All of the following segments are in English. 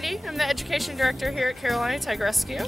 Katie. I'm the Education Director here at Carolina Tiger Rescue.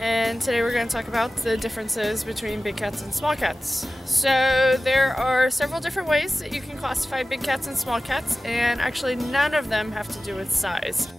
And today we're going to talk about the differences between big cats and small cats. So there are several different ways that you can classify big cats and small cats, and actually none of them have to do with size.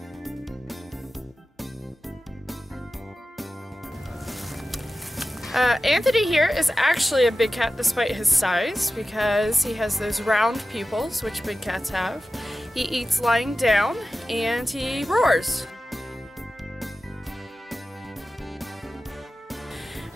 Uh, Anthony here is actually a big cat despite his size because he has those round pupils, which big cats have. He eats lying down and he roars.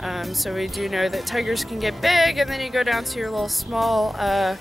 Um, so we do know that tigers can get big and then you go down to your little small uh,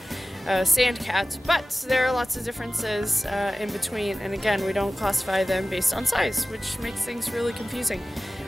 uh, sand cats, but there are lots of differences uh, in between and again we don't classify them based on size, which makes things really confusing.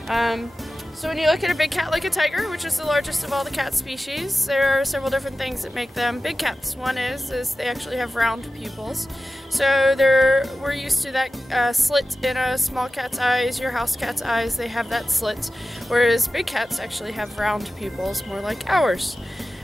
Um, so when you look at a big cat like a tiger, which is the largest of all the cat species, there are several different things that make them big cats. One is, is they actually have round pupils. So they're, we're used to that uh, slit in a small cat's eyes, your house cat's eyes, they have that slit, whereas big cats actually have round pupils, more like ours.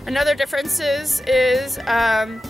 Another difference is, is um,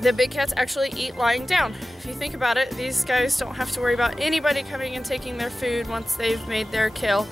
the big cats actually eat lying down. If you think about it, these guys don't have to worry about anybody coming and taking their food once they've made their kill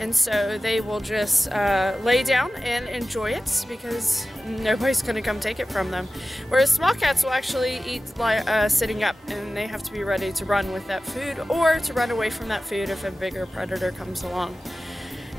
and so they will just uh, lay down and enjoy it because nobody's going to come take it from them. Whereas small cats will actually eat uh, sitting up and they have to be ready to run with that food or to run away from that food if a bigger predator comes along.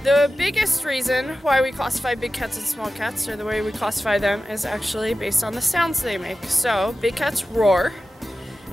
The biggest reason why we classify big cats and small cats, or the way we classify them, is actually based on the sounds they make. So, big cats roar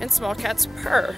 and small cats purr.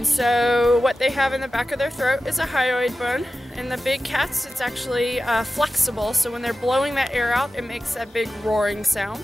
And so what they have in the back of their throat is a hyoid bone. In the big cats, it's actually uh, flexible, so when they're blowing that air out, it makes that big roaring sound.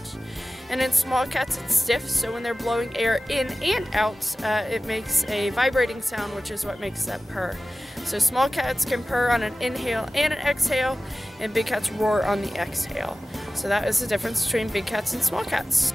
And in small cats, it's stiff, so when they're blowing air in and out, uh, it makes a vibrating sound, which is what makes that purr. So small cats can purr on an inhale and an exhale, and big cats roar on the exhale. So that is the difference between big cats and small cats.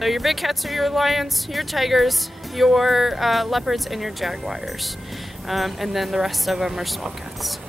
So your big cats are your lions, your tigers, your uh, leopards, and your jaguars. Um, and then the rest of them are small cats.